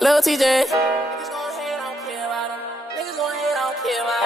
Lil TJ. Niggas gon' hate, I don't care about them. Niggas gon' hate, I don't care about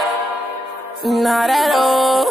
them. Not at all.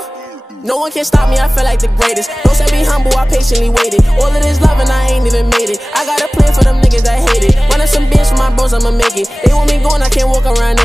No one can stop me, I feel like the greatest. Don't say be humble, I patiently waited. All of this love and I ain't even made it. I got a plan for them niggas that hate it. Running some bands for my bros, I'ma make it. They want me going, I can't walk around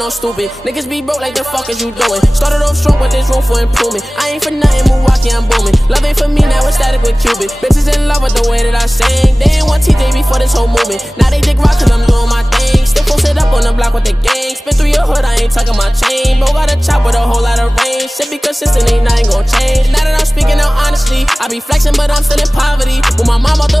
I'm stupid. Niggas be broke like the fuck is you doing? Started off strong, but there's room for improvement. I ain't for nothing, Milwaukee, I'm booming. Love ain't for me, now it's static with Cuban. Bitches in love with the way that I sing. They ain't want TJ before this whole movement. Now they dig rock cause I'm doing my thing. Still posted up on the block with the gang. Spin through your hood, I ain't tucking my chain. Bro, got a chop with a whole lot of range. Shit be consistent, ain't nothing gon' change. Now that I'm speaking out honestly, I be flexing, but I'm still in poverty. When my mom out the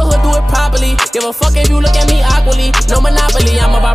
hood, do it properly. Give a fuck if you look at me awkwardly. No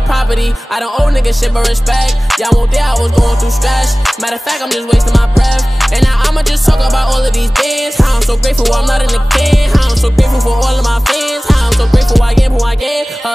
I'm property. I don't owe niggas shit but respect. Y'all won't there, I was going through stress. Matter of fact, I'm just wasting my breath. And now I'ma just talk about all of these things. How I'm so grateful I'm not in the can.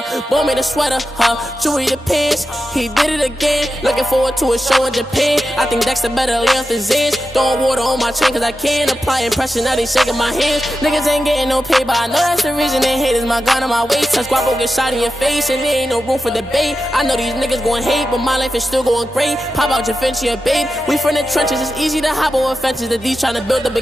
Huh, bought me the sweater, huh, Chewy the pants. He did it again. Looking forward to a show in Japan. I think Dexter better lay off the Zans. Throwing water on my chain cause I can't apply impression. Now they shaking my hands. Niggas ain't getting no pay, but I know that's the reason they hate is my gun on my waist. Touch guapo get shot in your face and there ain't no room for debate. I know these niggas going hate, but my life is still going great. Pop out your Vinci, babe. We from the trenches, it's easy to hop over fences. The D's trying to build up a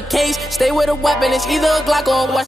case. Stay with a weapon, it's either a Glock or a West.